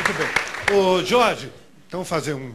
Muito bem. Ô, Jorge, então fazer um,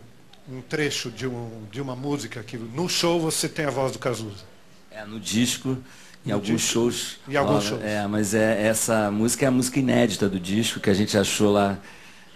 um trecho de, um, de uma música que no show você tem a voz do Cazuza. É, no disco, em No alguns disco. shows. Em alguns shows. É, mas é, essa música é a música inédita do disco, que a gente achou lá,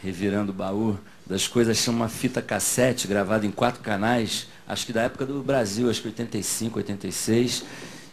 revirando o baú das coisas. Chama uma fita cassete gravada em quatro canais, acho que da época do Brasil, acho que 85, 86.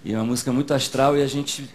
E é uma música muito astral e a gente,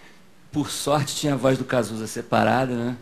por sorte, tinha a voz do Cazuza separada, né?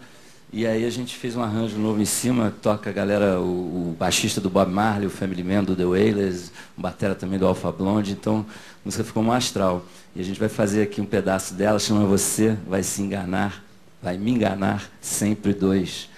E aí a gente fez um arranjo novo em cima, toca a galera, o, o baixista do Bob Marley, o Family Man do The Wailers, o batera também do Alpha Blonde, então a música ficou uma astral. E a gente vai fazer aqui um pedaço dela, chama Você Vai Se Enganar, Vai Me Enganar Sempre Dois.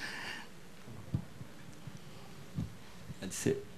Pode ser.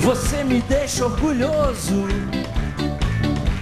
Você me deixa orgulhoso,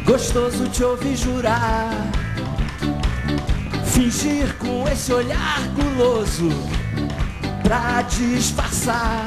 gostoso te ouvir jurar. Fingir com esse olhar guloso pra disfarçar.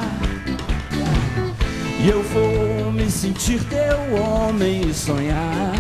E eu vou me sentir teu homem e sonhar.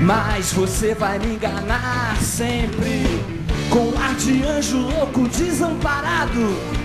Mas você vai me enganar sempre com ar de anjo louco desamparado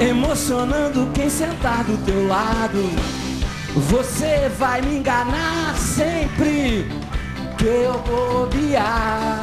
emocionando quem sentar do teu lado. Você vai me enganar sempre que eu bobear.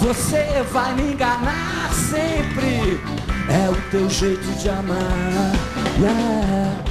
Você vai me enganar sempre. É o teu jeito de amar. Yeah.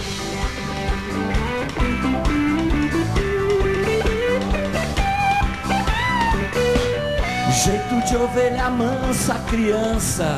Jeito de ovelha mansa, criança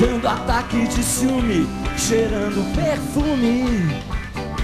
dando ataque de ciúme, cheirando perfume.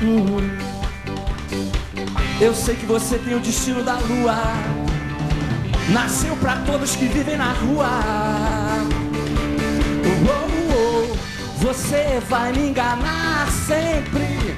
Hum. Eu sei que você tem o destino da lua, nasceu pra todos que vivem na rua. Você vai me enganar sempre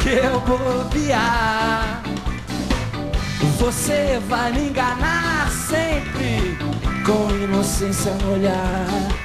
que eu bobear. Você vai me enganar sempre com inocência no olhar.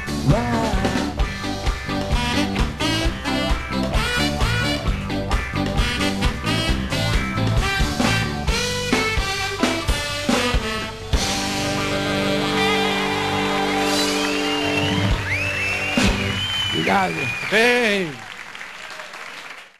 Obrigado. Bem,